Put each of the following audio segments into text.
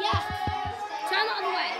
Yeah. Turn on the way.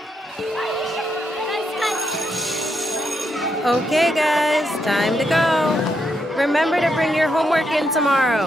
Okay, guys, time to go. Remember to bring your homework in tomorrow.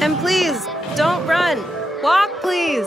And please, don't run. Walk, please.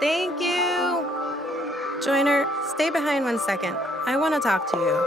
Thank you. Joyner, stay behind one second. I want to talk to you.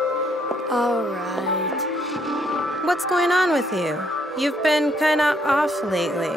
All right. What's going on with you? You've been kind of off lately.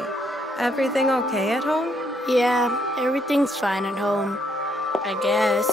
Everything okay at home? Yeah, everything's fine at home. I guess.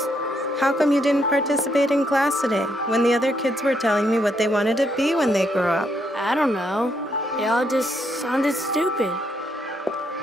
How come you didn't participate in class today when the other kids were telling me what they wanted to be when they grow up? I don't know. They all just sounded stupid.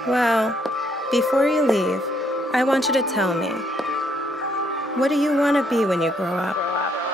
Well, before you leave, I want you to tell me what do you want to be when you grow up?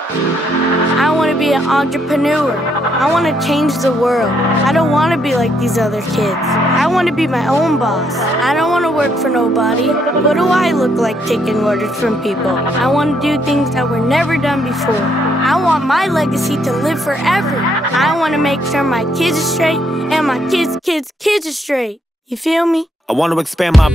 I want to be an entrepreneur. I want to change the world. I don't want to be like these other kids. I want to be my own boss. I don't want to work for nobody. What do I look like taking orders from people? I want to do things that were never done before. I want my legacy to live forever. I want to make sure my kids are straight and my kids' kids' kids are straight. You feel me? I want to expand my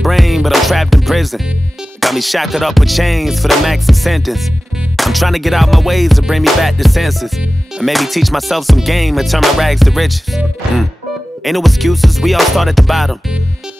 brain, but I'm trapped in prison. Got me shackled up with chains for the maximum sentence. I'm trying to get out my ways to bring me back to senses. And maybe teach myself some game and turn my rags to riches. Mm. Ain't no excuses, we all start at the bottom.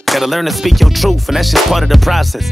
Gotta learn to speak your truth, and that's just part of the process.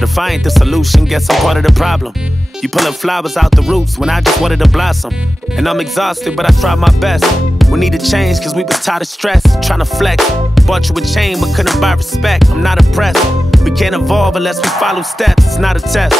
If the solution, guess I'm part of the problem. You pulling flowers out the roots when I just wanted to blossom. And I'm exhausted, but I tried my best. We need to change, cause we was tired of stress, trying to flex. Bought you a chain, but couldn't buy respect. I'm not impressed. We can't evolve unless we follow steps, it's not a test.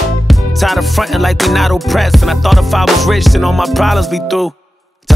Tired of fronting like we not oppressed. And I thought if I was rich, then all my problems be through.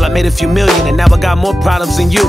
Till I made a few million, and now I got more problems than you.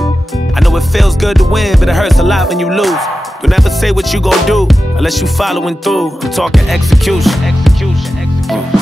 I know it feels good to win, but it hurts a lot when you lose. You'll never say what you gon' do unless you following through. I'm talking execution. Execution. Execution.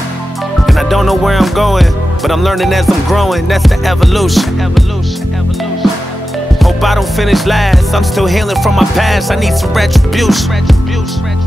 And I don't know where I'm going, but I'm learning as I'm growing. That's the evolution. Evolution. Evolution. Hope I don't finish last. I'm still healing from my past. I need some retribution. Retribution.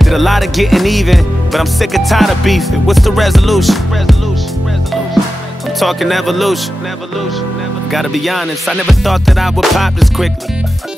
Did a lot of getting even, but I'm sick and tired of beefing. What's the resolution? Resolution. Resolution. Talking evolution. Gotta be honest, I never thought that I would pop this quickly.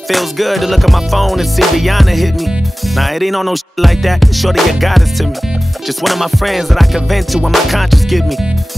Feels good to look at my phone and see Rihanna hit me. Nah, it ain't on no shit like that. Shorty, got us to me. Just one of my friends that I can vent to when my conscience get me.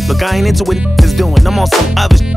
Look, I ain't into what is doing. I'm on some other shit.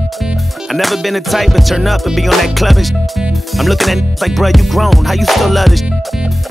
I never been the type to turn up and be on that clubbing shit. I'm looking at like, bruh, you grown. How you still love this shit?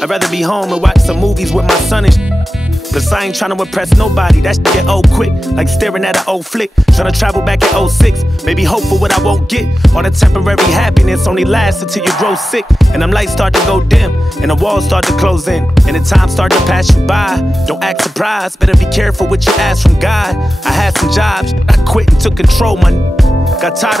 I'd rather be home and watch some movies with my son and shit. Plus, I ain't tryna impress nobody. That shit get old quick, like staring at an old flick. Tryna travel back in 06, maybe hope for what I won't get. All the temporary happiness only lasts until you grow sick. And them lights start to go dim, and the walls start to close in. And the time start to pass you by. Don't act surprised, better be careful what you ask from God. I had some jobs, I quit and took control, man. Got tired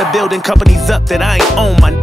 of building companies up that I ain't own, man.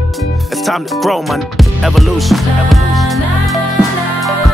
It's time to grow, man. Evolution. Evolution.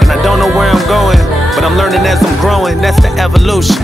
And I don't know where I'm going, but I'm learning as I'm growing. That's the evolution.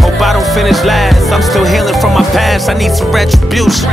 Hope I don't finish last. I'm still healing from my past. I need some retribution.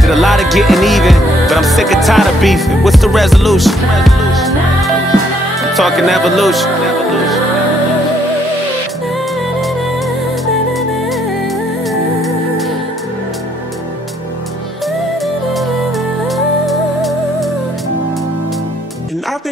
Did a lot of getting even, but I'm sick and tired of beefing. What's the resolution? I'm talking evolution.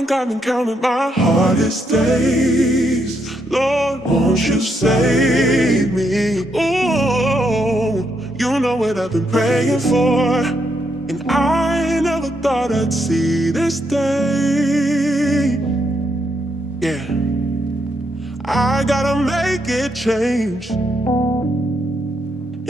Think I've been counting my hardest days. Lord, won't you save me? Ooh, you know what I've been praying for. And I never thought I'd see this day. Yeah. I gotta make it change.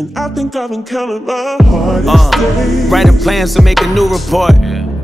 And I think I've been counting my hardest Uh, days. writing plans to make a new report.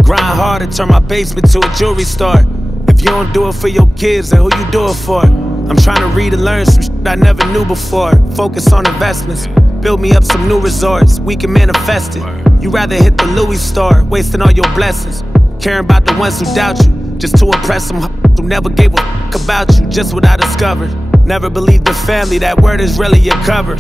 Grind hard to turn my basement to a jewelry store. If you don't do it for your kids, then who you do it for? I'm trying to read and learn some shit I never knew before. Focus on investments. Build me up some new resorts. We can manifest it. You rather hit the Louis store, wasting all your blessings. Caring about the ones who doubt you, just to impress them who never gave a fuck about you. Just what I discovered. Never believed the family, that word is really your cover.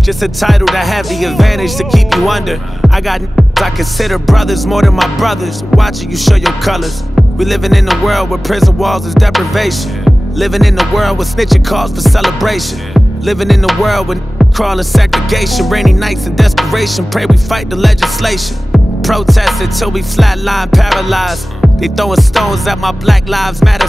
Just a title to have the advantage to keep you under. I got I consider brothers more than my brothers. Watching you show your colors. We living in a world where prison walls is deprivation. Living in a world where snitching calls for celebration. Living in a world with crawling segregation, rainy nights and desperation. Pray we fight the legislation. protested till we flatline paralyzed. They throwing stones at my Black Lives Matter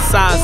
signs.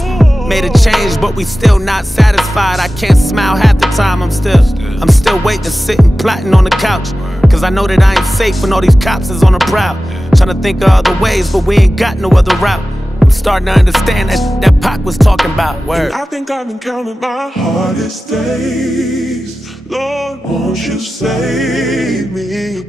Made a change, but we still not satisfied. I can't smile half the time. I'm still, I'm still waiting, sitting, plotting on the couch. Cause I know that I ain't safe when all these cops is on the prowl. Trying to think of other ways, but we ain't got no other route. I'm starting to understand that that Pac was talking about. Word. I think I've been counting my hardest days. Lord, won't you save me?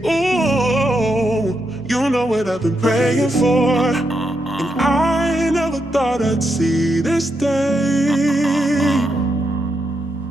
Ooh, you know what I've been praying for. And I never thought I'd see this day.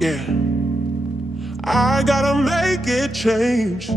Yeah. I gotta make change.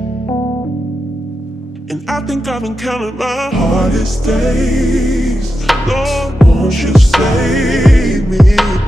And I think I've been counting my hardest days. Lord, won't you save me?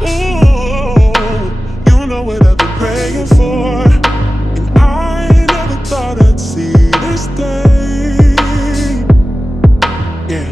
Ooh, you know what I've been praying for. And I never thought I'd see this day. Yeah.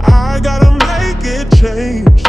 I gotta make it change.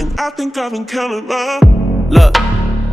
And I think I've been counting my Look,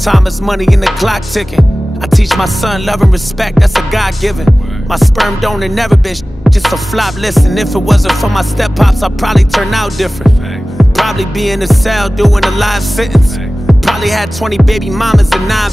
time is money and the clock ticking. I teach my son love and respect, that's a God given. My sperm donor never been sh- just a flop. Listen, if it wasn't for my step pops, I'd probably turn out different. Probably be in a cell doing a live sentence. Probably had 20 baby mamas and nine.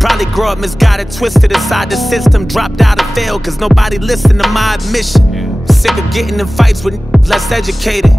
Probably grow up misguided, twisted inside the system. Dropped out and failed, cause nobody listened to my admission. Sick of getting in fights with less educated.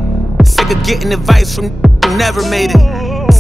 Sick of getting advice from who never made it.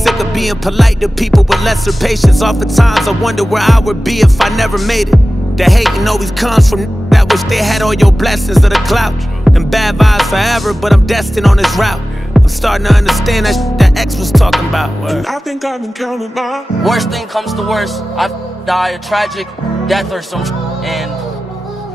Sick of being polite to people with lesser patience. Oftentimes, I wonder where I would be if I never made it. The hating always comes from that wish they had all your blessings of the clout. And bad vibes forever, but I'm destined on this route. I'm starting to understand that sh- that X was talking about. Word. I think I've been counting my Worst thing comes to worst, I die a tragic death or some sh- and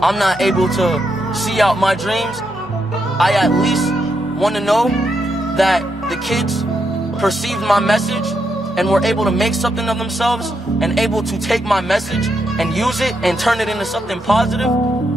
I'm not able to see out my dreams. I at least want to know that the kids perceived my message and were able to make something of themselves and able to take my message and use it and turn it into something positive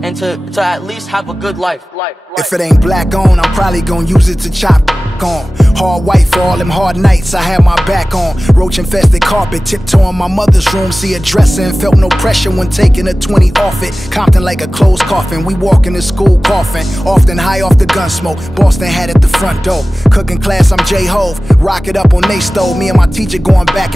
and to, to at least have a good life. life, life. If it ain't black on, I'm probably gonna use it to chop on. Hard white for all them hard nights I had my back on. Roach infested carpet, tiptoeing my mother's room. See a dresser and felt no pressure when taking a 20 off it. Compton like a closed coffin. We walking to school coughing. Often high off the gun smoke. Boston had at the front door. Cooking class, I'm J Hove. Rock it up on they stove. Me and my teacher going back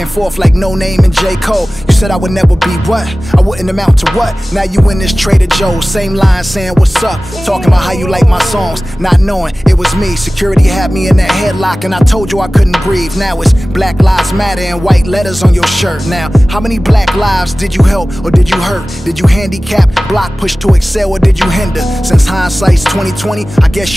and forth like Noname and J. Cole. You said I would never be what? I wouldn't amount to what? Now you in this Trader Joe's. Same line saying what's up. Talking about how you like my songs. Not knowing it was me. Security had me in that headlock and I told you I couldn't breathe. Now it's Black Lives Matter and white letters on your shirt. Now, how many black lives did you help or did you hurt? Did you handicap, block, push to excel, or did you hinder? Since hindsight's 2020, I guess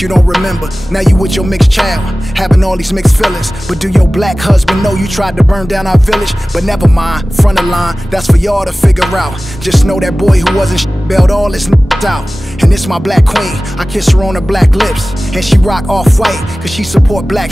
you don't remember. Now you with your mixed child, having all these mixed feelings. But do your black husband know you tried to burn down our village? But never mind, front of line, that's for y'all to figure out. Just know that boy who wasn't bailed all his out. And it's my black queen, I kiss her on her black lips. And she rock off white, cause she support black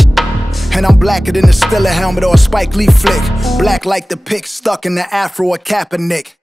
and I'm blacker than a Steeler helmet or a Spike Lee flick. Black like the pick stuck in the afro or Kaepernick.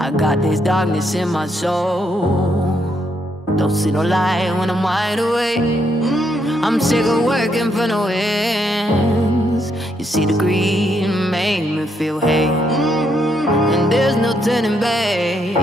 I got this darkness in my soul. Don't see no light when I'm wide awake. Mm. I'm sick of working for no ends. You see, the greed make me feel hate. And there's no turning back.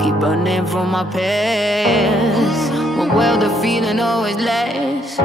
Keep running from my past. But well, the feeling always lasts.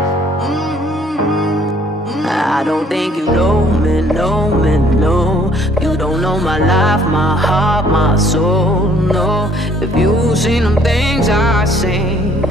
I don't think you know me, know me, no. You don't know my life, my heart, my soul, no. If you've seen them things I've seen,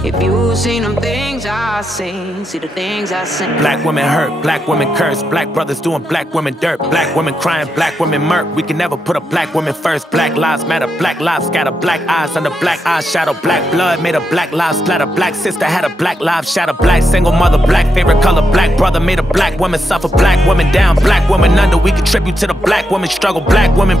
if you seen them things I seen, see the things I seen. Black women hurt, black women curse, black brothers doing black women dirt, black women crying, black women murk. We can never put a black woman first. Black lives matter, black lives scatter, black eyes under black eyes shadow, black blood made a black lives splatter, black sister had a black lives shatter, black single mother, black favorite color, black brother made a black woman suffer, black woman down, black woman under. We contribute to the black woman struggle, black woman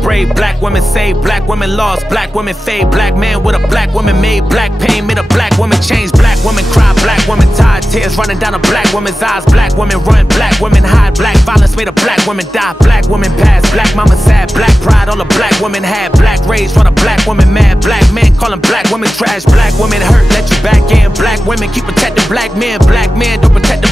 brave, black woman save, black woman lost, black woman fade, black man with a black woman made, black pain made a black woman change, black woman cry, black woman tired, tears running down a black woman's eyes, black woman run, black woman hide, black violence made a black woman die, black woman pass, black mama sad, black pride, all a black woman had, black rage run a black woman mad, black man calling black woman trash, black woman hurt, let you back in, black women keep protecting black men, black men don't protect the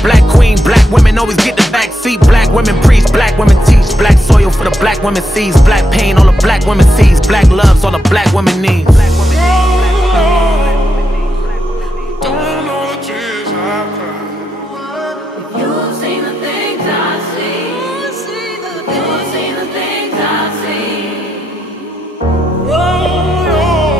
black queen, black women always get the back seat, black women preach, black women teach, black soil for the black women sees, black pain all the black women sees, black loves all the black women needs.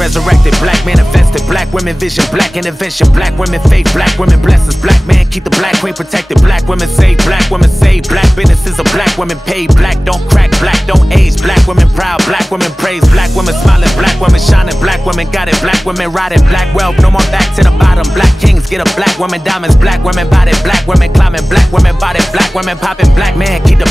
Resurrected, black manifested, black women vision, black intervention, black women faith, black women blessings, black man keep the black queen protected, black women save, black women save, black businesses of black women paid, black don't crack, black don't age, black women proud, black women praise, black women smiling, black women shining, black women got it, black women riding, black wealth, no more back to the bottom, black kings get a black woman diamonds, black women body, black women climbing, black women body, black women popping, black man keep the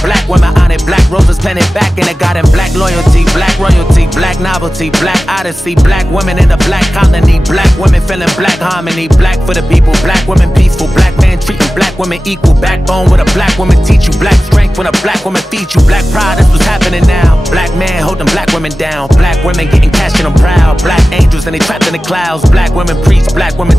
black women on it, black roses planted back in the garden, black loyalty, black royalty, black novelty, black odyssey, black women in the black colony, black women feeling black harmony, black for the people, black women peaceful, black man treating black women equal, backbone with a black woman teach you, black strength when a black woman feed you, black pride, that's what's happening now. Black man holding black women down, black women getting cash and I'm proud, black angels and they trapped in the clouds, black women preach, black women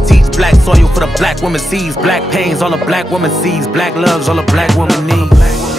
teach, black soil for the black woman sees, black pains all the black woman sees, black loves all the black woman needs.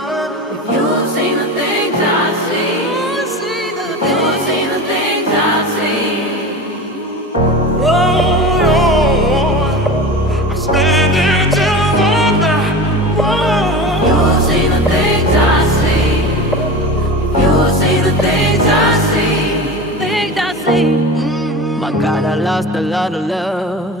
I lost a lot of love.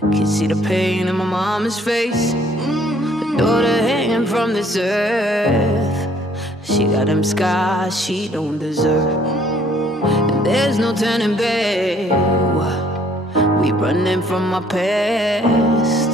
Can see the pain in my mama's face. The daughter hanging from this earth. She got them scars she don't deserve. And there's no turning back. We running from our past.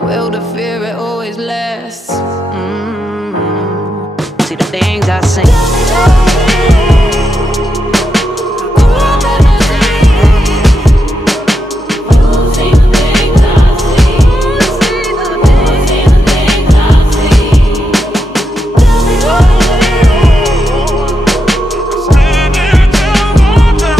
Well, the fear it always lasts. Mm-hmm. See the things I sing.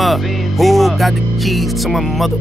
Zima. Who got the keys to my mother?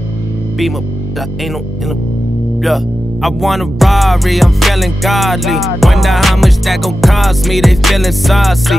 Beamer, that ain't no in yeah. I want a Rari, I'm feeling godly. Wonder how much that gon' cost me, they feeling saucy.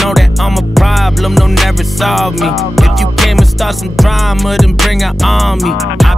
Know that I'm a problem, no never solve me. If you came and start some drama, then bring it on me.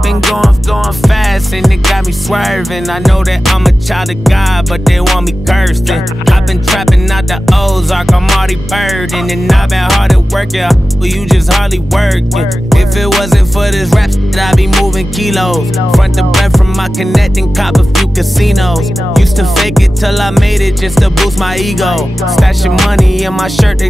Been going, going fast and it got me swerving. I know that I'm a child of God, but they want me cursed. I've been trapping out the Ozark, I'm already burdened. And I've been hard at work, yeah. Well, you just hardly working. If it wasn't for this rap shit, I'd be moving kilos. Front to back from my connecting, cop a few casinos. Used to fake it till I made it just to boost my ego. Stashing money in my shirt, they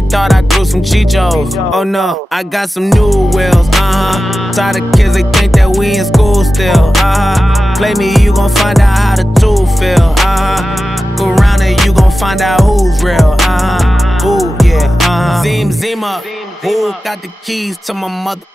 thought I grew some chichos. Oh no, I got some new wheels, uh huh. Tired of kids, they think that we in school still, uh huh. Play me, you gon' find out how the two feel, uh huh. Go around and you gon' find out who's real, uh huh. Ooh, yeah, uh huh. Zim Zima, who got the keys to my mother?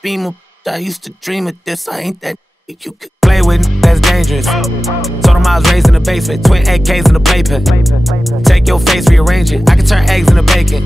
Beamer. I used to dream of this, I ain't that you could play with, that's dangerous. Told him I was raised in the basement, twin AKs in the playpen. Take your face, rearrange it. I can turn eggs into bacon.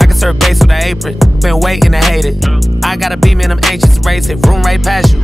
I can serve base with an apron. Been waiting to hate it. I got a beam and I'm anxious to race it. Room right past you.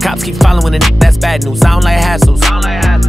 Cops keep following the that's bad news. I don't like hassles.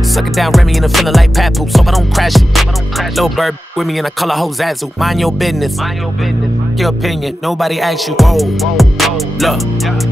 Suck it down, Remy, and I'm feeling like Pat Poops. Hope I don't crash you. Little bird with me in a color hose Zazu. Mind your business. Your opinion, nobody asks you. Whoa, look,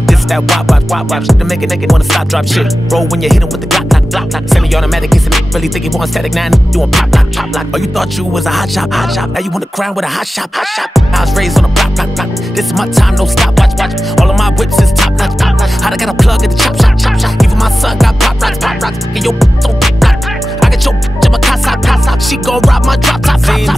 this is that wop wop wop wop. Shit to make a nigga wanna stop drop shit. Roll when you hit him with the Glock Glock Glock Glock. Semi-automatic, kissing me. Really think he want static nine. Doing pop lock. Oh, you thought you was a hot shot hot shot. Now you want to crown with a hot shot hot shot. I was raised on a block block block. This is my time, no stop watch watch. All of my whips is top notch top notch. I got a plug at the chop shop chop shop. Even my son got pop rocks pop rocks. And your don't get block. I got your bitch in my casa casa. She gon' rob my drop top top top.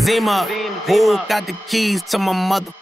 Zima, who got the keys to my mother?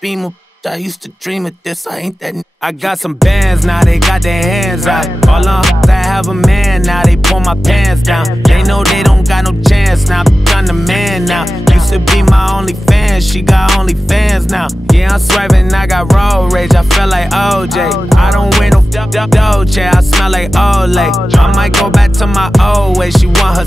Beamer. I used to dream of this, I ain't that. I got some bands now, they got their hands out. All on, I have a man now, they pull my pants down. They know they don't got no chance now, I'm the man now. Used to be my only fan, she got only fans now. Yeah, I'm swerving, I got road rage, I feel like OJ. I don't wear no Dolce, I smell like Olay. I might go back to my old way, she want her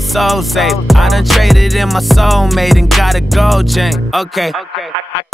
soul saved. I done traded in my soulmate and got a gold chain. Okay,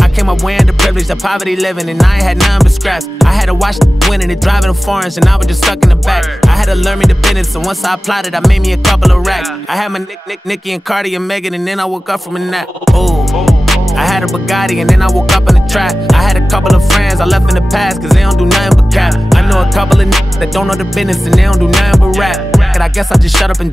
I came up wearing the privilege of poverty living, and I ain't had none but scraps. I had to watch winning and driving the foreigns, and I was just stuck in the back. I had to learn me the business, and once I applied it, I made me a couple of racks. I had my Nick, Nick, Nicky, and Cardi, and Megan, and then I woke up from a nap. Ooh. I had a Bugatti and then I woke up in the trap. I had a couple of friends I left in the past cause they don't do nothing but cap. I know a couple of niggas that don't know the business and they don't do nothing but rap. And I guess I just shut up and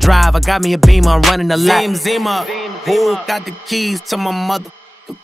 drive. I got me a beamer, I'm running the lap. Zim Zima, who got the keys to my mother?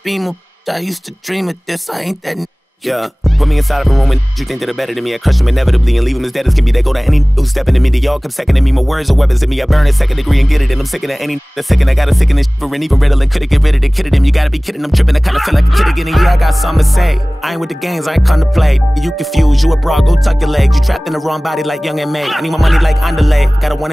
Beamer. I used to dream of this, I ain't that. Yeah, put me inside of a room and you think that they're better than me. I crush them inevitably and leave them as dead as can be. They go to any who's stepping to me. They all come second to me. My words are weapons to me. I burn a second degree and get it. And I'm sick of any the second. I got a sicken this for and even riddling. Couldn't get rid of the kid of them. You gotta be kidding. I'm tripping. I kinda feel like a kid again. And yeah, I got something to say. I ain't with the games. I ain't come to play. You confused. You a broad. Go tuck your legs. You trapped in the wrong body like Young M.A. I need my money like underlay. Got a one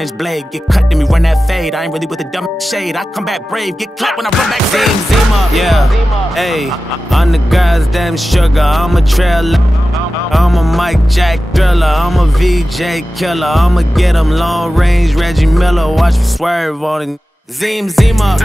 inch blade. Get cut to me. Run that fade. I ain't really with the dumb shade. I come back brave. Get clapped when I run back. Zing, Zima. Yeah. Hey, I'm the guy's damn sugar. I'm a trailer. I'm a Mike Jack thriller, I'm a VJ killer. I'ma get him long range, Reggie Miller. Watch me swerve on it. Zim Zima,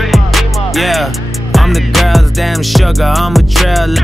yeah. I'm the girl's damn sugar, I'm a trailer.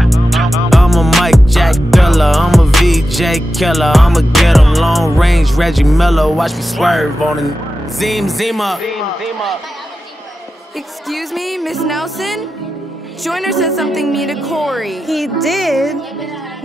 I'm a Mike Jack thriller, I'm a VJ killer. I'ma get him long range, Reggie Miller. Watch me swerve on it. Zim Zima. Excuse me, Miss Nelson? Joyner said something mean to Corey. He did?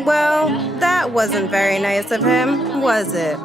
Well, that wasn't very nice of him, was it?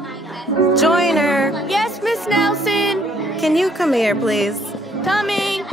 Joyner! Yes, Miss Nelson? Can you come here, please? Coming!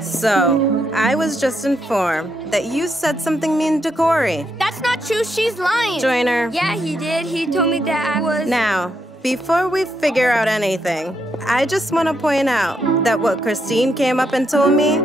So, I was just informed that you said something mean to Corey. That's not true, she's lying. Joyner. Yeah, he did. He told me that I was. Now, before we figure out anything, I just want to point out that what Christine came up and told me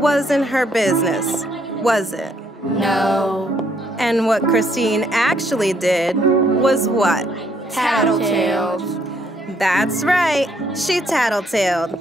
wasn't her business, was it? No. And what Christine actually did was what? Tattletales. That's right, she tattletaled.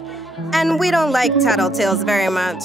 And we don't like tattletales very much,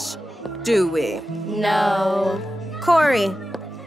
do we? No. Corey,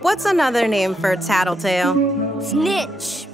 what's another name for tattletale? Snitch.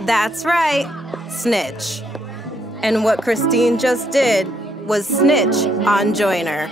That's right, snitch. And what Christine just did was snitch on Joyner.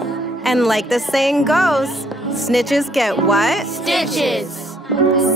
and like the saying goes, snitches get what? Stitches.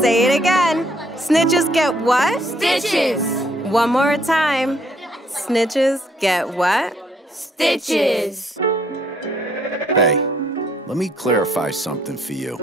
Say it again. Snitches get what? Stitches. One more time. Snitches get what? Stitches. Hey, let me clarify something for you.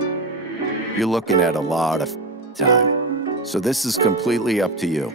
You're looking at a lot of time, so this is completely up to you.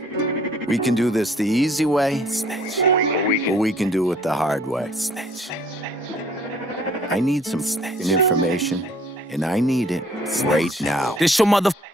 We can do this the easy way, or we can do it the hard way. I need some information, and I need it right now. This your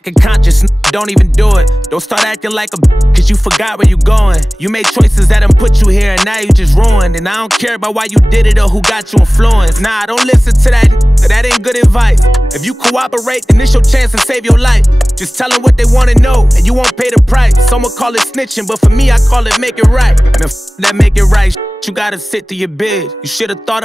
motherfucking conscience, don't even do it. Don't start acting like a cause you forgot where you going. You made choices that done put you here and now you just ruined. And I don't care about why you did it or who got you influenced. Nah, don't listen to that, that ain't good advice. If you cooperate, then it's your chance to save your life. Just tell them what they wanna know, and you won't pay the price. Someone call it snitching, but for me, I call it make it right. That make it right. You gotta sit to your bed. You should've thought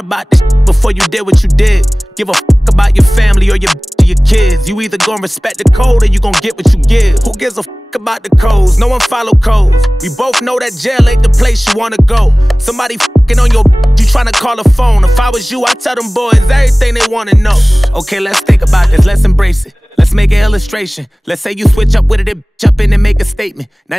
about this before you did what you did. Give a about your family or your your kids. You either gonna respect the code or you gonna get what you give. Who gives a about the codes, no one follow codes. We both know that jail ain't the place you wanna go. Somebody fucking on your you tryna call a phone. If I was you, I'd tell them boys everything they wanna know. Okay, let's think about this, let's embrace it. Let's make an illustration. Let's say you switch up with it, jump in and make a statement. Now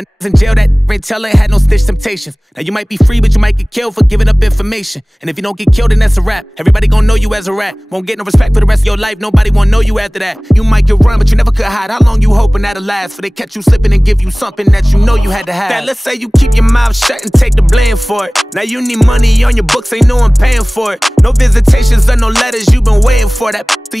niggas in jail that ain't tell had no stitch temptations. Now you might be free, but you might get killed for giving up information. And if you don't get killed, then that's a rap. Everybody gon' know you as a rat. Won't get no respect for the rest of your life. Nobody won't know you after that. You might get run, but you never could hide. How long you hoping that'll last? For they catch you slipping and give you something that you know you had to have. That let's say you keep your mouth shut and take the blame for it. Now you need money on your books, ain't no one paying for it. No visitations or no letters you been waiting for. That That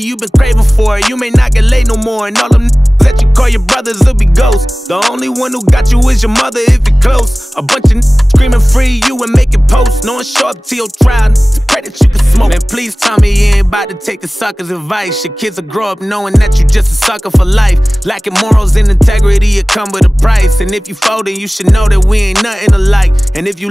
you been craving for. You may not get laid no more, and all them that you call your brothers will be ghosts. The only one who got you is your mother if you're close. A bunch of screaming free you and making posts. No one show up to your trial. Pray that you can smoke. Man, please tell me you ain't about to take a sucker's advice. Your kids will grow up knowing that you just a sucker for life. Lacking morals and integrity, it come with a price. And if you folding, you should know that we ain't nothing alike. And if you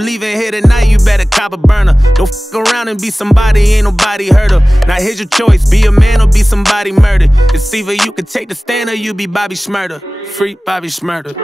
leaving here tonight, you better cop a burner. Don't fuck around and be somebody, ain't nobody heard of. Now here's your choice: be a man or be somebody murdered. It's either you can take the stand or you be Bobby Shmurda. Free Bobby Shmurda.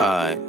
Alright.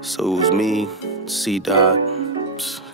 So it was me, C Dot,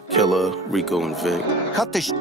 Killer, Rico, and Vic. Cut the sh.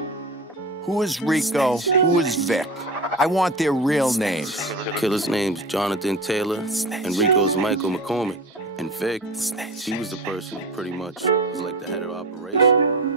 Who is Rico? Who is Vic? I want their real names. Killer's name's Jonathan Taylor, and Rico's Michael McCormick. And Vic, he was the person who pretty much was like the head of operation.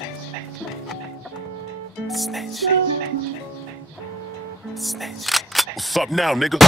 What's up now, nigga?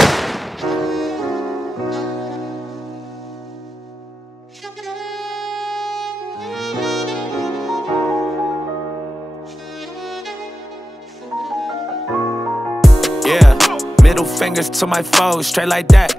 Yeah, middle fingers to my foes, straight like that.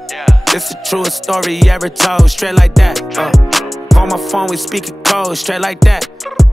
This the truest story ever told, straight like that. Uh, on my phone, we speak speaking code, straight like that.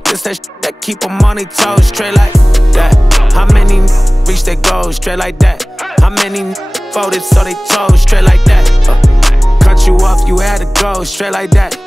This that that keep them on their toes, straight like that. How many reach their goals, straight like that? How many folded so they toes, straight like that? Uh, cut you off, you had to go, straight like that.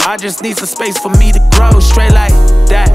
I just need some space for me to grow, straight like that.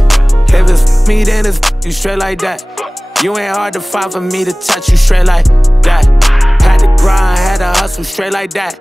If it's me, then it's you, straight like that. You ain't hard to find for me to touch you, straight like that. Had to grind, had to hustle, straight like that.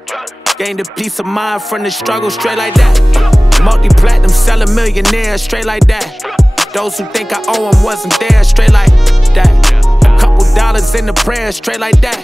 Gained a peace of mind from the struggle, straight like that. Multi platinum, selling millionaire, straight like that. Those who think I owe them wasn't there, straight like that. A couple dollars in the prayer, straight like that.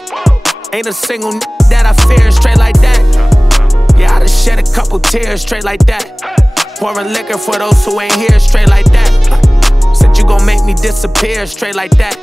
Ain't a single n- that I fear, straight like that. Yeah, I done shed a couple tears, straight like that. Pouring liquor for those who ain't here, straight like that. Said you gon' make me disappear, straight like that.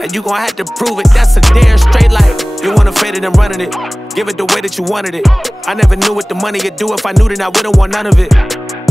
And you gon' have to prove it, that's a dare, straight like You wanna fade it and running it, give it the way that you wanted it. I never knew what the money could do, if I knew then I wouldn't want none of it.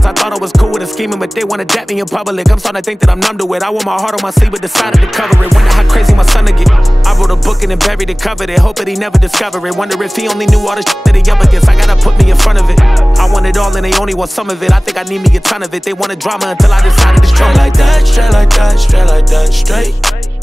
I thought I was cool with the scheming, but they wanna dap me in public. I'm starting to think that I'm numb to it, I wore my heart on my sleeve but decided to cover it. Wonder how crazy my son to get. I wrote a book and then buried it, covered it. Hope that he never discovered it, wonder if he only knew all the shit that he up against I gotta put me in front of it. I want it all and they only want some of it. I think I need me a ton of it, they wanted drama until I decided to straight like that, straight like that, straight like that, straight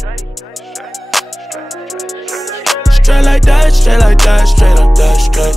Straight like that, straight like that, straight like that, straight.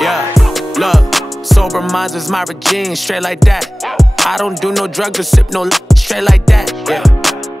Yeah, look, sober minds is my regime, straight like that. I don't do no drugs or sip no straight like that. Yeah,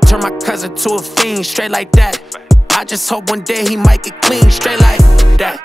turn my cousin to a fiend, straight like that. I just hope one day he might get clean, straight like that.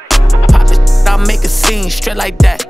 Pop it, I'll make a scene, straight like that.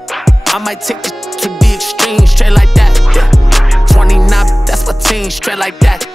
I might take this to the extreme, straight like that. Yeah. 29, that's my team, straight like that.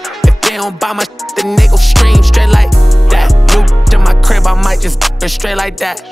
They don't buy my then they go stream straight like that. New to my crib, I might just straight like that.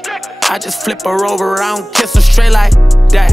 I just flip her over, I don't kiss her straight like that.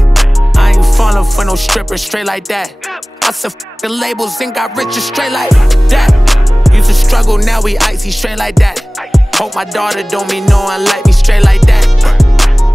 I ain't falling for no stripper straight like that. I said the labels and got richer straight like that. Used to struggle, now we icy straight like that. Hope my daughter don't no one like me straight like that.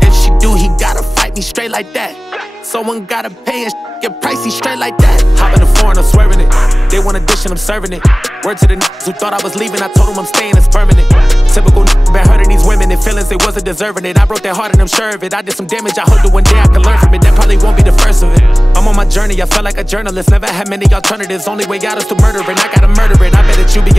If she do, he gotta fight me straight like that. Someone gotta pay and get pricey straight like that. Hop in the foreign, I'm swerving it. They want a dish and I'm serving it. Word to the niggas who thought I was leaving, I told them I'm staying, it's permanent. Typical n- been hurting these women and feelings they wasn't deserving it. I broke their heart and I'm sure of it. I did some damage, I hope that one day I can learn from it. That probably won't be the first of it. I'm on my journey, I felt like a journalist. Never had many alternatives. Only way out is to murder it. I gotta murder it. I bet that you be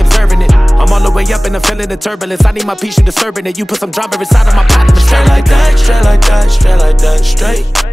observing it. I'm all the way up and I'm feeling the turbulence. I need my peace, you disturbing it. You put some drama inside of my pot. Straight like that, straight like that, straight like that, straight.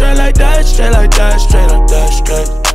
Straight like that, straight like that, straight like that, straight.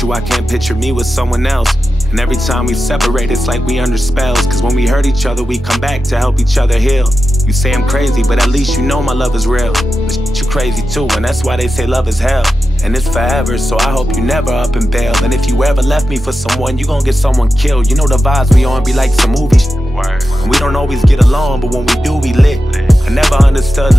You, I can't picture me with someone else. And every time we separate, it's like we under spells. Cause when we hurt each other, we come back to help each other heal. You say I'm crazy, but at least you know my love is real. But you crazy too, and that's why they say love is hell. And it's forever, so I hope you never up and bail. And if you ever left me for someone, you gon' get someone killed. You know the vibes we on be like some movies. And we don't always get along, but when we do, we lit. I never understood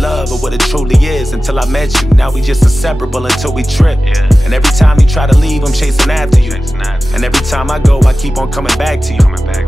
love or what it truly is until I met you. Now we just inseparable until we trip. Yeah. And every time you try to leave, I'm chasing after you. And every time I go, I keep on coming back to you.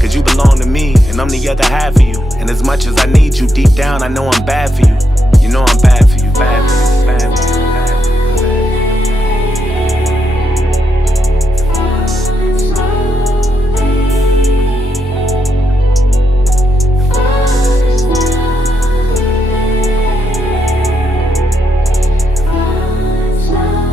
Cause you belong to me, and I'm the other half of you. And as much as I need you, deep down, I know I'm bad for you. You know I'm bad for you, bad for you,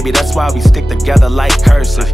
it. Maybe that's why we stick together like cursive.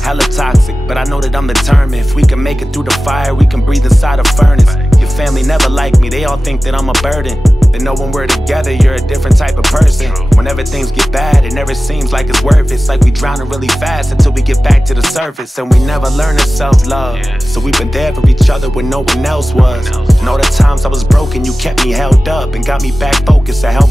Hella toxic, but I know that I'm determined. If we can make it through the fire, we can breathe inside a furnace. Your family never like me, they all think that I'm a burden. They know when we're together, you're a different type of person. Whenever things get bad, it never seems like it's worth it. It's like we drowning really fast until we get back to the surface. And we never learn to self love. So we've been there for each other when no one else was. And all the times I was broken, you kept me held up and got me back focused and held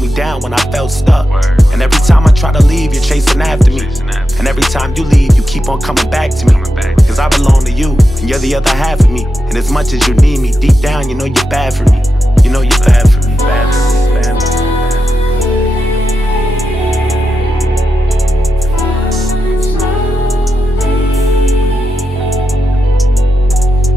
me down when I felt stuck. And every time I try to leave, you're chasing after me. And every time you leave, you keep on coming back to me. Cause I belong to you, and you're the other half of me. And as much as you need me, deep down, you know you're bad for me. You know you're bad for me, bad for me.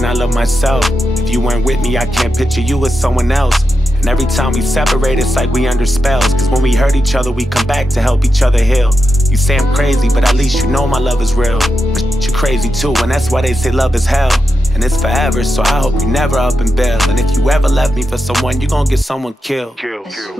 Than I love myself. If you weren't with me, I can't picture you with someone else. And every time we separate, it's like we under spells. Cause when we hurt each other, we come back to help each other heal. You say I'm crazy, but at least you know my love is real. But you're crazy too, and that's why they say love is hell. And it's forever, so I hope you never up and bail. And if you ever left me for someone, you gon' get someone killed. Kill, kill,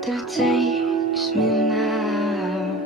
kill. takes me now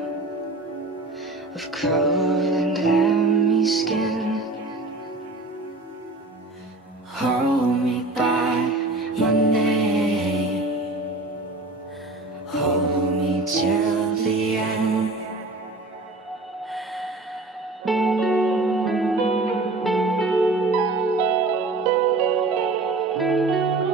of cold and clammy skin. Hold me by my name. Hold me till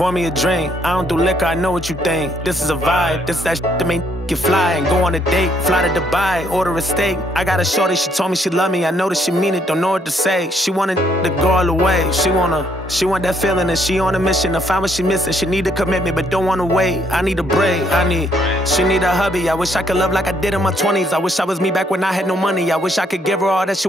pour me a drink. I don't do liquor, I know what you think. This is a vibe, this that shit that make get fly and go on a date. Fly to Dubai, order a steak. I got a shorty, she told me she love me. I know that she mean it, don't know what to say. She wanted to go all the way. She wanna, she want that feeling and she on a mission to find what she missing. She need a commitment, but don't wanna wait. I need a break, I need, she need a hubby. I wish I could love like I did in my 20s. I wish I was me back when I had no money. I wish I could give her all that she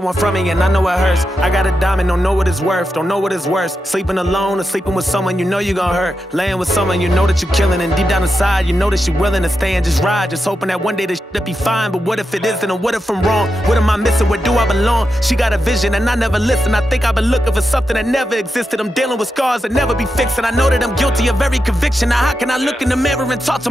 want from me, and I know it hurts. I got a diamond, don't know what it's worth, don't know what it's worth. Sleeping alone or sleeping with someone you know you gon' hurt. Laying with someone you know that you're killing, and deep down inside you know that she willing to stay and just ride. Just hoping that one day this shit'll be fine. But what if it isn't, and what if I'm wrong? What am I missing? Where do I belong? She got a vision, and I never listen. I think I've been looking for something that never existed. I'm dealing with scars that never be fixed, and I know that I'm guilty of every conviction. Now how can I look in the mirror and talk to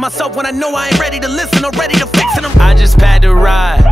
myself when I know I ain't ready to listen or ready to fix it? I'm I just had to ride.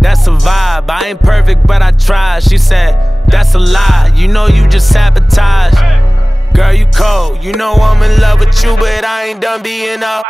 That's a vibe. I ain't perfect, but I tried. She said, That's a lie. You know you just sabotage. Girl, you cold. You know I'm in love with you, but I ain't done being up.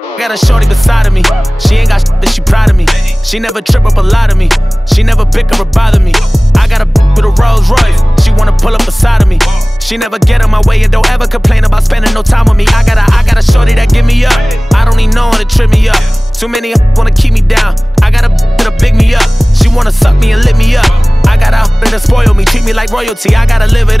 Got a shorty beside of me. She ain't got shit, but she proud of me. She never trip up a lot of me. She never bicker or bother me. I got a with a Rolls Royce. She wanna pull up beside of me. She never get on my way and don't ever complain about spending no time with me. I got a, I got a shorty that give me up. I don't need no one to trip me up. Too many wanna keep me down. I got a that'll big me up. She wanna suck me and lit me up. I got a that'll spoil me, treat me like royalty. I gotta live it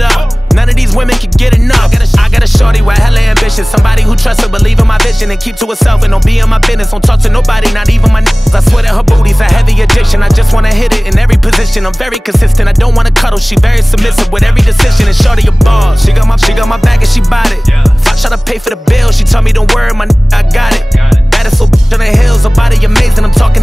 up. None of these women can get enough. I got a, I got a shorty with hella ambition. Somebody who trusts her, believe in my vision and keep to herself and don't be in my business. Don't talk to nobody, not even my niggas. I swear that her booty's a heavy addiction. I just wanna hit it in every position. I'm very consistent. I don't wanna cuddle. She very submissive with every decision. And shorty a ball. She got my she got my back and she bought it. If I try to pay for the bill, she told me don't worry, my i got it. Baddest little bitch on the hills, her body amazing. I'm talking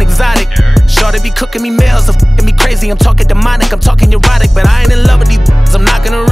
exotic. Shorty be cooking me meals, and fucking me crazy. I'm talking demonic, I'm talking erotic, but I ain't in love with these. I'm not gonna reach. I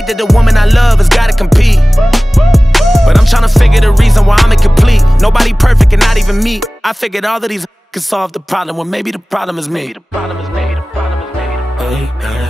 hate that the woman I love has gotta compete. But I'm trying to figure the reason why I'm incomplete. Nobody perfect and not even me. I figured all of these can solve the problem. Well, maybe the problem is me. Hey, hey,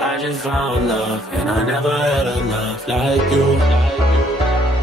I just found love, and I never had a love like you.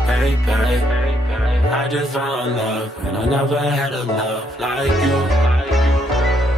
Hey, hey, I just found love, and I never had a love like you.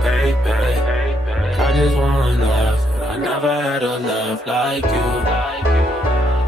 Hey, hey, I just want love, I never had a love like you.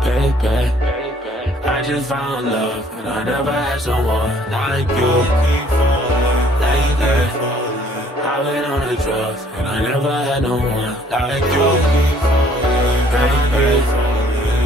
Baby, I just found love, and I never had someone like you. Lately, I've been on the drugs, and I never had no one like you. Baby,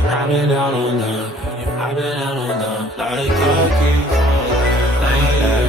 I've been out on love, I've been out on love like you. Lately,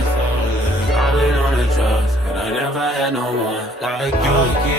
I've been on the drugs, and I never had no one like you.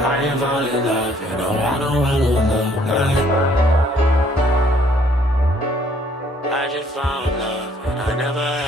I ain't falling in love, know I don't want no love like I just found love, and I never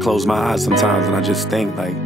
close my eyes sometimes and I just think like,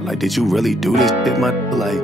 like, did you really do this shit, my like?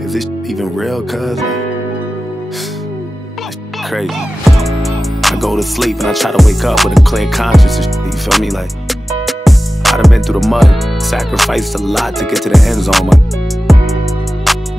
Is this even real? Like, it's crazy. I go to sleep and I try to wake up with a clear conscience. Shit, you feel me? Like, I done been through the mud, sacrificed a lot to get to the end zone. Man.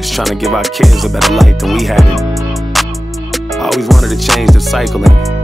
Just trying to give our kids a better life than we had it. I always wanted to change the cycle and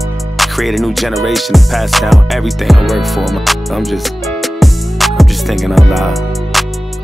create a new generation to pass down everything I work for. I'm just, I'm just thinking out loud.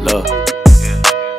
Look.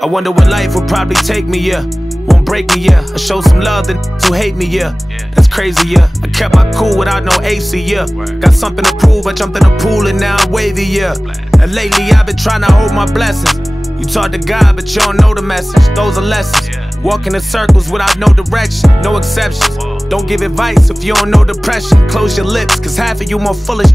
I wonder what life would probably take me, yeah. Won't break me, yeah. I show some love then who hate me, yeah. That's crazy, yeah. I kept my cool without no AC, yeah. Got something to prove, I jumped in the pool and now I'm wavy, yeah. And lately I've been trying to hold my blessings. You talk to God, but you don't know the message. Those are lessons. Walking in circles without no direction, no exceptions. Don't give advice if you don't know depression. Close your lips, cause half of you more full foolish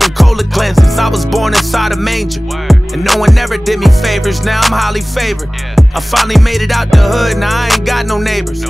than cola cleanses. I was born inside a manger. And no one ever did me favors, now I'm highly favored. I finally made it out the hood, now I ain't got no neighbors.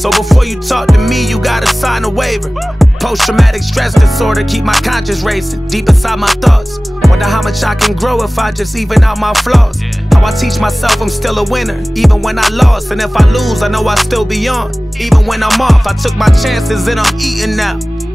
So before you talk to me, you gotta sign a waiver. Post traumatic stress disorder, keep my conscience racing deep inside my thoughts. Wonder how much I can grow if I just even out my flaws. How I teach myself I'm still a winner, even when I lost. And if I lose, I know I still be on. Even when I'm off, I took my chances and I'm eating now.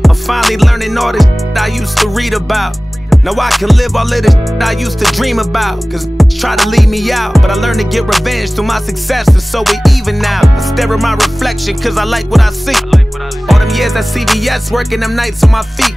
I'm finally learning all this I used to read about. Now I can live all of this I used to dream about. Cause try to leave me out. But I learned to get revenge through my success, and so we even now. I stare at my reflection cause I like what I see. All them years at CVS, working them nights on my feet.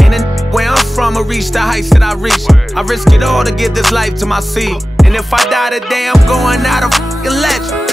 And then where I'm from, I reach the heights that I reach. I risk it all to give this life to my seed. And if I die today, I'm going out of fucking legend.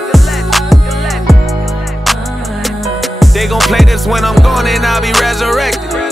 They gon' play this when I'm gone and I'll be resurrected.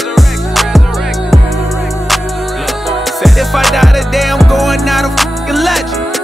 If I die today, I'm going out a fucking legend.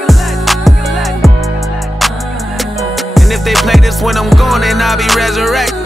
And if they play this when I'm gone, then I'll be resurrected.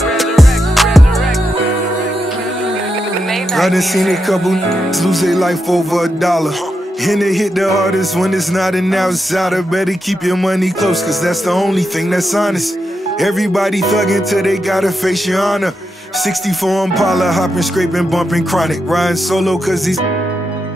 I done seen a couple lose their life over a dollar. And it hit the hardest when it's not an outsider. Better keep your money close, cause that's the only thing that's honest. Everybody thugging till they gotta face your honor. 64 Impala, hopping, scraping, bumping chronic. Riding solo cause these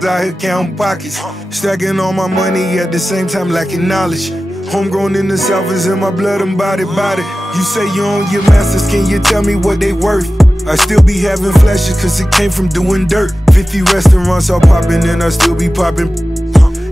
out here counting pockets. Stacking all my money at the same time lacking knowledge. Homegrown in the south is in my blood and body, body. You say you own your masters, can you tell me what they worth? I still be having flashes cause it came from doing dirt. 50 restaurants all popping and I still be popping.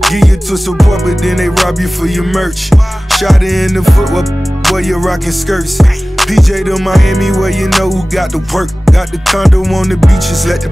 Give you to support, but then they rob you for your merch. Shot in the foot, well, boy, you're rocking skirts. PJ to Miami, where you know who got the work. Got the condo on the beaches, let the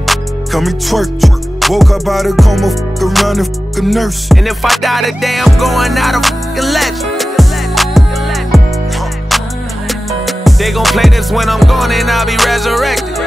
come and twerk. Woke up out of coma, fuck around and fuck a nurse. And if I die today, I'm going out of fucking legend. They gon' play this when I'm gone and I'll be resurrected.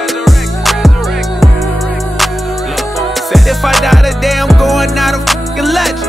Said if I die today, I'm going out of fucking legend.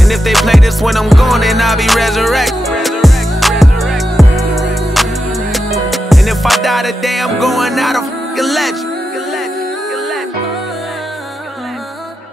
And if they play this when I'm gone, then I'll be resurrected. And if I die today, I'm going out of fucking legend.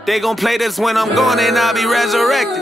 They gon' play this when I'm gone and I'll be resurrected.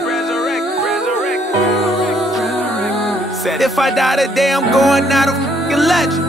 Said if I die today, I'm going out of fucking legend.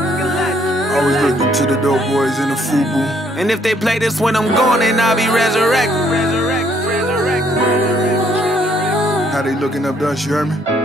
Always looking to the dope boys in the FUBU. And if they play this when I'm gone, then I'll be resurrected. How they looking up to us, you heard me?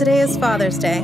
Today is Father's Day,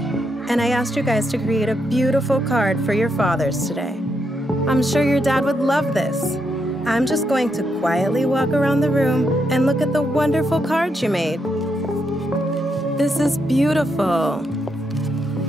and I asked you guys to create a beautiful card for your fathers today. I'm sure your dad would love this. I'm just going to quietly walk around the room and look at the wonderful cards you made. This is beautiful.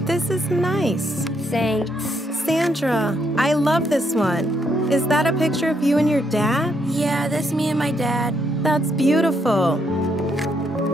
This is nice. Thanks. Sandra, I love this one. Is that a picture of you and your dad? Yeah, that's me and my dad. That's beautiful.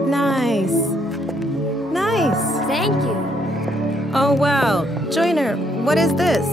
Nice. Nice. Thank you. Oh, wow. Joyner, what is this?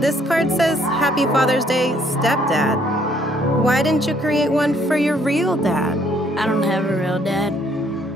This card says Happy Father's Day, Stepdad. Why didn't you create one for your real dad? I don't have a real dad.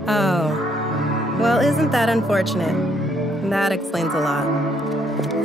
Oh. Well, isn't that unfortunate? That explains a lot.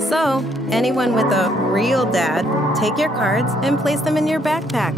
So, anyone with a real dad, take your cards and place them in your backpack.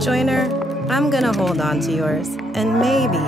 Joyner, I'm gonna hold on to yours, and maybe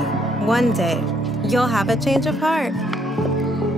one day you'll have a change of heart.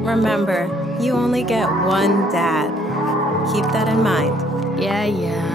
Remember, you only get one dad. Keep that in mind. Yeah, yeah.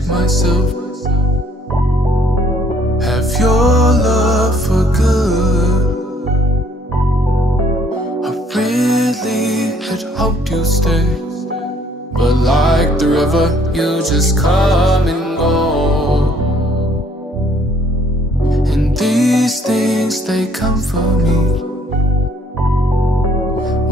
Myself.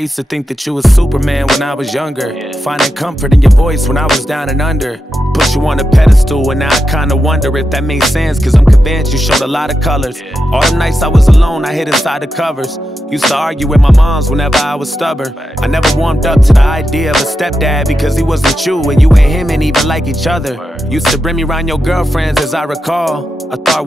Used to think that you was Superman when I was younger. Finding comfort in your voice when I was down and under. Put you on a pedestal, and now I kinda wonder if that makes sense. Cause I'm convinced you showed a lot of colors. All the nights I was alone, I hid inside the covers. Used to argue with my moms whenever I was stubborn. I never warmed up to the idea of a stepdad because he wasn't you, and you and him ain't even like each other. Used to bring me around your girlfriends, as I recall. I thought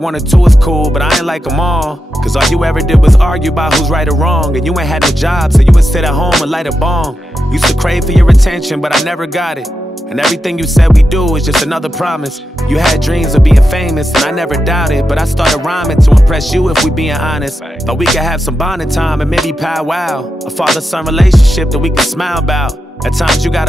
one or two was cool, but I ain't like them all. Cause all you ever did was argue about who's right or wrong. And you ain't had no job, so you would sit at home and light a bomb. Used to crave for your attention, but I never got it. And everything you said we do is just another promise. You had dreams of being famous, and I never doubted. But I started rhyming to impress you if we being honest. Thought we could have some bonding time and maybe powwow. A father son relationship that we could smile about. At times you got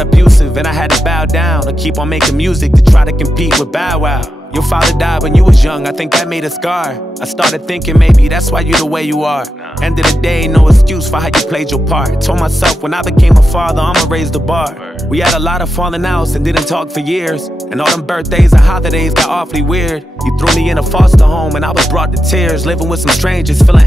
abusive, and I had to bow down. Or keep on making music to try to compete with Bow Wow. Your father died when you was young, I think that made a scar. I started thinking maybe that's why you the way you are. End of the day, no excuse for how you played your part. Told myself when I became a father, I'ma raise the bar. We had a lot of falling outs and didn't talk for years. And all them birthdays and holidays got awfully weird. You threw me in a foster home and I was brought to tears. Living with some strangers, feeling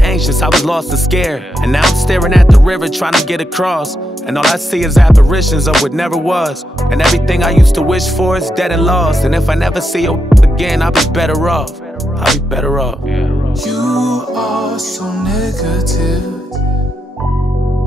anxious, I was lost and scared. And now I'm staring at the river trying to get across. And all I see is apparitions of what never was. And everything I used to wish for is dead and lost. And if I never see you again, I'll be better off. I'll be better off. You are so negative.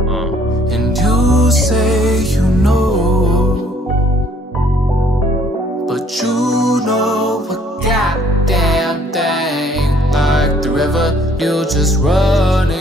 Uh. And you say you know. But you know a goddamn thing. Like the river, you're just run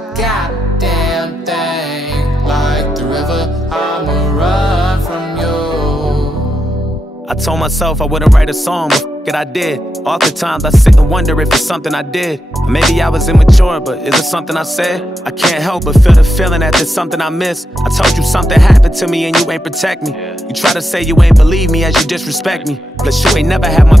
goddamn thing. Like the river, I'ma run from you. I told myself I wouldn't write a song, but I did. Oftentimes I sit and wonder if it's something I did. Maybe I was immature, but is it something I said? I can't help but feel the feeling that there's something I miss. I told you something happened to me and you ain't protect me. You try to say you ain't believe me as you disrespect me. Plus, you ain't never had my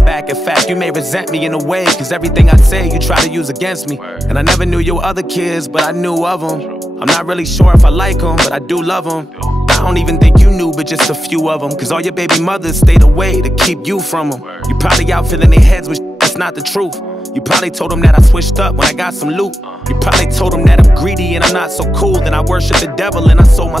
back. In fact, you may resent me in a way, cause everything I say you try to use against me. And I never knew your other kids, but I knew of them. I'm not really sure if I like them, but I do love them. I don't even think you knew, but just a few of them. Cause all your baby mothers stayed away to keep you from them. You probably out filling their heads with that's not the truth. You probably told them that I switched up when I got some loot. You probably told them that I'm greedy and I'm not so cool. Then I worship the devil and I sold my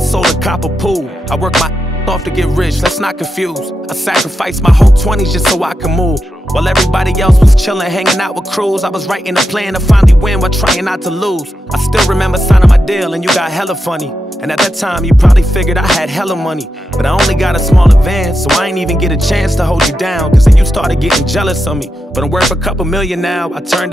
soul to copper pool. I work my off to get rich, let's not confuse. I sacrificed my whole 20s just so I can move. While everybody else was chillin', hanging out with crews, I was writing a plan to finally win while trying not to lose. I still remember signing my deal, and you got hella funny. And at that time, you probably figured I had hella money. But I only got a small advance, so I ain't even get a chance to hold you down. Cause then you started getting jealous of me. But I'm worth a couple million now, I turned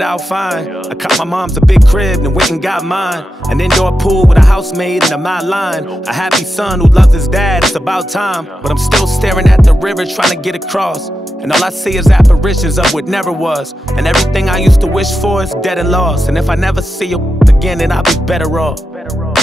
out fine. I caught my mom's a big crib and went and got mine. An indoor pool with a housemaid and a my line. A happy son who loves his dad, it's about time. But I'm still staring at the river trying to get across. And all I see is apparitions of what never was. And everything I used to wish for is dead and lost. And if I never see you again, then I'll be better off.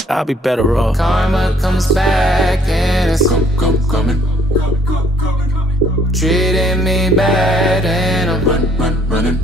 I'll be better off. Karma comes back and it's come, come, coming. Treating me bad and I'm run, run, running.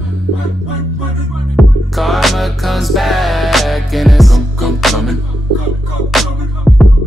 Karma comes back and it's come, come, coming.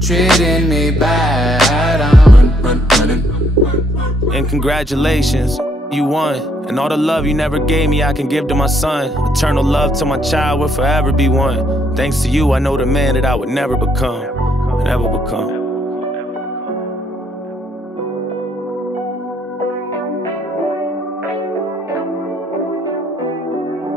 Treating me bad, I'm run, run, running. And congratulations, you won. And all the love you never gave me, I can give to my son. Eternal love to my child will forever be one. Thanks to you, I know the man that I would never become. Never become.